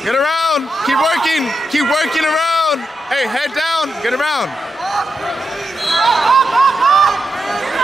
Get around. Keep working. Keep working around. Hey, head down. Get around.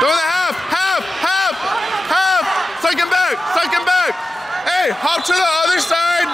Throw the half. Half. Half. Half. Suck him back. Suck him back. Hey, hop to the other side.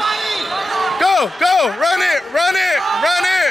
Go. Go. Run it. Run it. Run it.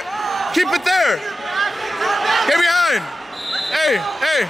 Keep it there. Get behind. Hey. Hey.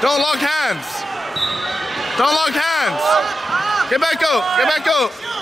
Don't lock hands. Don't lock hands. Get back up. Get back up.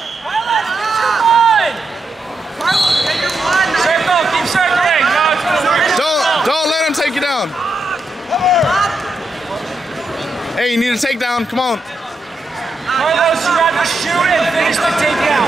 Hey, you need a takedown. Come on. Carlos, you got to shoot and finish the takedown.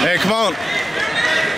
Hey, come on.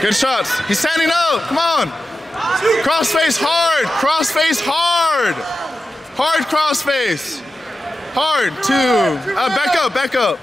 Good shots. He's standing up. Come on. Cross face hard. Cross face hard. Hard cross face. Hard. Two. Uh, back up. Back up.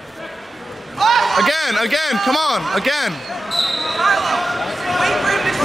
Again. Again. Come on. Again.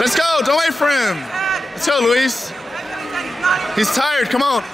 Let's go. Don't wait for him. Let's go, Luis. He's tired. Come on.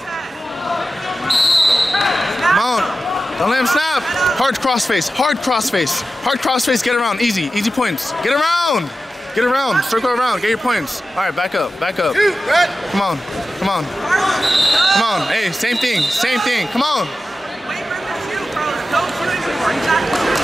Come on. Don't let him snap. Hard crossface. Hard crossface. Hard crossface. Get around. Easy. Easy points. Get around. Get around. Circle around. Get your points. All right. Back up. Back up. Come on. Come on. Come on. Hey, same thing. Same thing. Come on.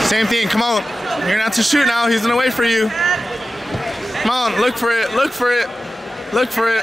Same thing. Come on. You're not to shoot now. He's gonna wait for you. Come on. Look for it. Look for it. Look for it.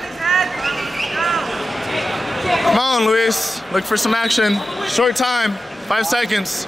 Come on, Luis. Look for some action. Short time. Five seconds.